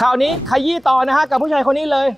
คราวนี้ขยี้ต่อนะฮะกับผู้ชายคนนี้เลย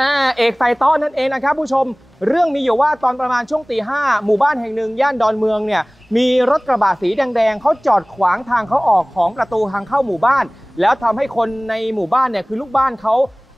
อ่าเอกไซต้อนนั่นเองนะครับผู้ชม เรื่องมีอยู่ว่าตอนประมาณช่วงตีห้าหมู่บ้านแห่งหนึ่งย่านดอนเมืองเนี่ยมีรถกระบะสีแดงๆเขาจอดขวางทางเขาออกของประตูทางเข้าหมู่บ้าน แล้วทำให้คนในหมู่บ้านเนี่ยคือลูกบ้านเขา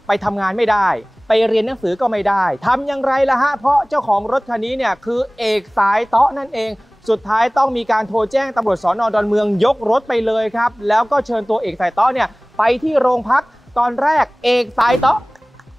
ไปทำงานไม่ได้ ไปเรียนหนังสือก็ไม่ได้ทำอย่างไรล่ะฮะเพราะเจ้าของรถคันนี้เนี่ยคือเอกสายเตาะนั่นเอง สุดท้ายต้องมีการโทรแจ้งตำรวจสอนอดอนเมืองยกรถไปเลยครับแล้วก็เชิญตัวเอกสายเตาะเนี่ย ไปที่โรงพักตอนแรกเอกสายเตาะ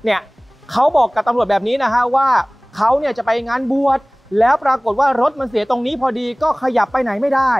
เนี่ยเขาบอกกับตำรวจแบบนี้นะฮะว่าเขาเนี่ยจะไปงานบวชแล้วปรากฏว่ารถมันเสียตรงนี้พอดีก็ขยับไปไหนไม่ได้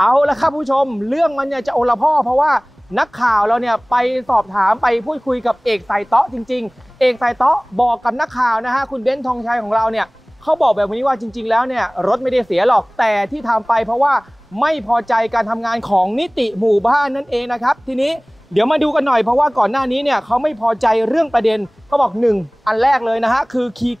เอาละครับผู้ชม เรื่องมันเนี่ยจะโอละพ่อ เพราะว่านักข่าวเราเนี่ยไปสอบถามไปพูดคุยกับเอกสายเตาะจริง ๆ เอกสายเตาะบอกกับนักข่าวนะฮะคุณเบ้นทองชัยของเราเนี่ยเขาบอกแบบนี้ว่าจริง ๆ แล้วเนี่ยรถไม่ได้เสียหรอกแต่ที่ทำไป เพราะว่าไม่พอใจการทำงานของนิติหมู่บ้านนั่นเองนะครับ ทีนี้ เดี๋ยวมาดูกันหน่อยเพราะว่าก่อนหน้านี้เนี่ยเขาไม่พอใจเรื่องประเด็นเขาบอกหนึ่งอันแรกเลยนะฮะคือคีย์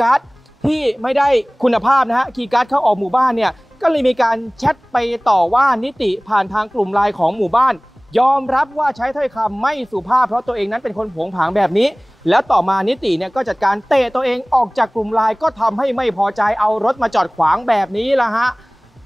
การ์ดที่ไม่ได้คุณภาพนะฮะคีย์การ์ดเข้าออกหมู่บ้านเนี่ยก็เลยมีการแชทไปต่อว่านิติผ่านทางกลุ่มไลน์ของหมู่บ้าน ยอมรับว่าใช้ถ้อยคำไม่สุภาพเพราะตัวเองนั้นเป็นคนโผงผางแบบนี้ แล้วต่อมานิติเนี่ยก็จัดการเตะตัวเองออกจากกลุ่มไลน์ก็ทำให้ไม่พอใจเอารถมาจอดขวางแบบนี้ละฮะ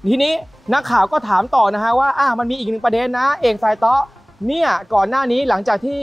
ทีนี้นักข่าวก็ถามต่อนะฮะว่าอะมันมีอีกหนึ่งประเด็นนะ เอกสายเตาะ เนี่ยก่อนหน้านี้หลังจากที่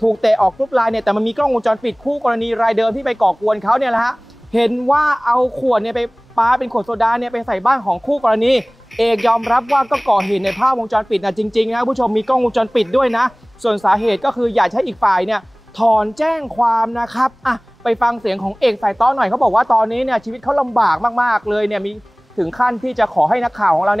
ถูกเตะออกกลุ่มไลน์เนี่ยแต่มันมีกล้องวงจรปิดคู่กรณีรายเดิมที่ไปก่อกวนเขาเนี่ยแหละฮะเห็นว่าเอาขวดเนี่ยไปปาเป็นขวดโซดาเนี่ยไปใส่บ้านของคู่กรณี เอกยอมรับว่าก็ก่อเหตุในภาพวงจรปิดนะจริงๆนะผู้ชมมีกล้องวงจรปิดด้วยนะ ส่วนสาเหตุก็คืออยากให้อีกฝ่ายเนี่ยถอนแจ้งความนะครับอะไปฟังเสียงของเอกสายต้อหน่อยเขาบอกว่าตอนนี้เนี่ยชีวิตเขาลำบากมากๆเลยเนี่ยมีถึงขั้นที่จะขอให้นักข่าวของเราเ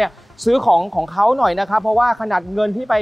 นี่ยซื้อของของเขาหน่อยนะครับเพราะว่าขนาดเงินที่ไป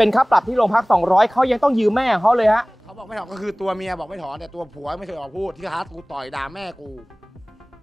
เป็นค่าปรับที่โรงพัก 200เขายังต้องยืมแม่ของเขาเลยฮะเขาบอกไม่ถอนก็คือตัวเมียบอกไม่ถอนแต่ตัวผัวไม่เคยออกพูดที่ฮาร์ดกูต่อยด่าแม่กู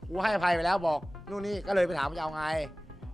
กูให้อภัยไปแล้วบอกนู่นนี่ก็เลยไปถามว่าจะเอาไง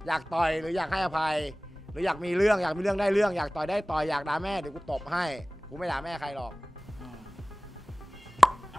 อยากต่อยหรืออยากให้อภัย หรืออยากมีเรื่องอยากมีเรื่องได้เรื่อง อยากต่อยได้ต่อยอยากด่าแม่เดี๋ยวกูตบให้กูไม่ด่าแม่ใครหรอก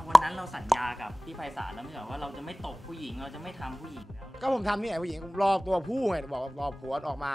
วันนั้นเราสัญญากับพี่ไพศาลแล้วไม่ใช่เหรอว่าเราจะไม่ตบผู้หญิงเราจะไม่ทำผู้หญิงแล้วก็ผมทำนี่ไงผู้หญิงผมรอตัวผู้ไงบอกว่ารอผัวออกมา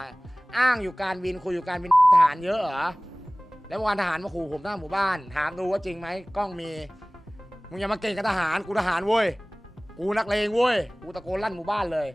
อ้างอยู่การบินคุยอยู่การบิน ทหารเยอะเหรอแล้วเมื่อวานทหารมาขู่ผมหน้าหมู่บ้าน ถามดูว่าจริงไหมกล้องมีมึงอย่ามาเก่งกับทหารกูทหารเว้ยกูนักเลงเว้ยกูตะโกนลั่นหมู่บ้านเลย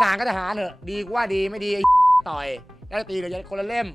ทหารก็ทหารเถอะดีกูว่าดีไม่ดีไอ้ต่อยได้ตีเลยจะคนละเล่ม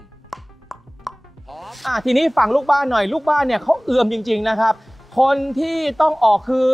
อะทีนี้ฝั่งลูกบ้านหน่อย ลูกบ้านเนี่ยเขาเอื่อมจริง ๆนะครับ คนที่ต้องออกคือ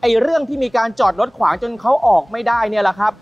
ไอ้เรื่องที่มีการจอดรถขวางจนเขาออกไม่ได้เนี่ยแหละครับ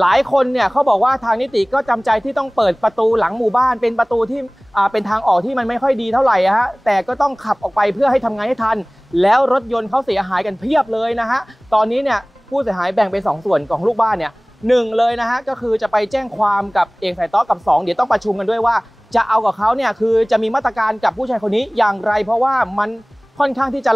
หลายคนเนี่ยเขาบอกว่าทางนิติก็จำใจที่ต้องเปิดประตูหลังหมู่บ้าน เป็นประตูที่อ่าเป็นทางออกที่มันไม่ค่อยดีเท่าไหร่ฮะแต่ก็ต้องขับออกไปเพื่อให้ทำงานให้ทัน แล้วรถยนต์เขาเสียหายกันเพียบเลยนะฮะตอนนี้เนี่ยผู้เสียหายแบ่งเป็นสองส่วนของลูกบ้านเนี่ยหนึ่งเลยนะฮะก็คือจะไปแจ้งความกับเอกสายต๊อกกับสองเดี๋ยวต้องประชุมกันด้วยว่า จะเอากับเขาเนี่ยคือจะมีมาตรการกับผู้ชายคนนี้อย่างไร เพราะว่ามันค่อนข้างที่จะ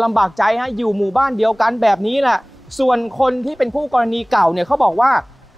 ลำบากใจฮะอยู่หมู่บ้านเดียวกันแบบนี้แหละส่วนคนที่เป็นคู่กรณีเก่าเนี่ยเขาบอกว่า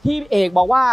ที่เอกบอกว่า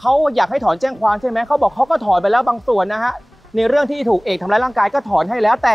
เขาอยากให้ถอนแจ้งความใช่ไหมเขาบอกเขาก็ถอนไปแล้วบางส่วนนะฮะในเรื่องที่ถูกเอกทำร้ายร่างกายก็ถอนให้แล้ว แต่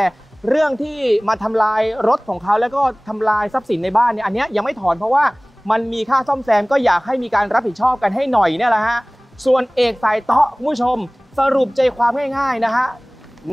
เรื่องที่มาทำลายรถของเขาแล้วก็ทำลายทรัพย์สินในบ้านเนี่ยอันนี้ยังไม่ถอนเพราะว่ามันมีค่าซ่อมแซมก็อยากให้มีการรับผิดชอบกันให้หน่อยเนี่ยแหละฮะส่วนเอกสายเตาะคุณผู้ชม สรุปใจความง่ายๆนะฮะ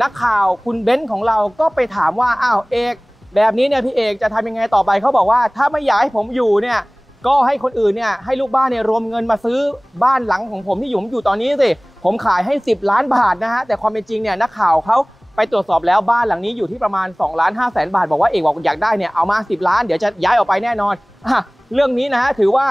นักข่าวคุณเบ้นของเราก็ไปถามว่าอ้าวเอก แบบนี้เนี่ยพี่เอกจะทำยังไงต่อไปเขาบอกว่า ถ้าไม่อยากให้ผมอยู่เนี่ยก็ให้คนอื่นเนี่ยให้ลูกบ้านเนี่ยรวมเงินมาซื้อบ้านหลังของผมที่อยู่ผมอยู่ตอนนี้สิผมขายให้ 10 ล้านบาทนะฮะแต่ความเป็นจริงเนี่ยนักข่าวเขาไปตรวจสอบแล้วบ้านหลังนี้อยู่ที่ประมาณ2ล้าน5แสนบาทบอกว่าเอกบอกอยากได้เนี่ยเอามา 10 ล้านเดี๋ยวจะย้ายออกไปแน่นอนอเรื่องนี้นะฮะถือว่า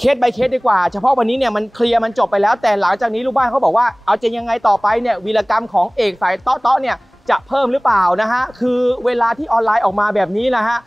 เคส by เคสดีกว่า เฉพาะวันนี้เนี่ยมันเคลียร์มันจบไปแล้ว แต่หลังจากนี้ลูกบ้านเขาบอกว่าเอาจะยังไงต่อไปเนี่ยวีรกรรมของเอกสายเตาะเตาะเนี่ยจะเพิ่มหรือเปล่านะฮะคือเวลาที่ออนไลน์ออกมาแบบนี้นะฮะ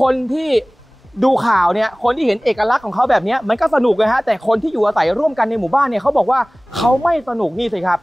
คนที่ดูข่าวเนี่ยคนที่เห็นเอกลักษณ์ของเขาแบบนี้มันก็สนุกนะฮะแต่คนที่อยู่อาศัยร่วมกันในหมู่บ้านเนี่ยเขาบอกว่าเขาไม่สนุกนี่สิครับ